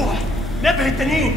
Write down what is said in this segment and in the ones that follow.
نروح. نبه التانيين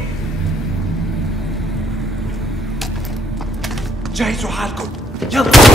جهزوا حالكم. يلا.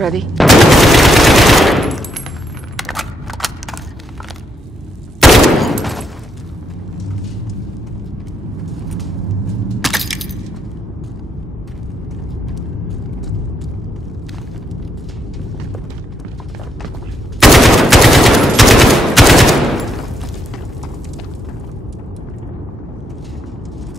Ready?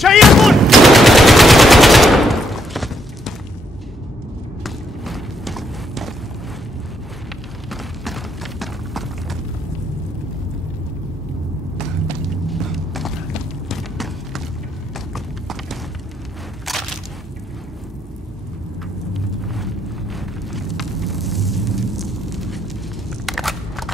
前一步。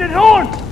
in the north.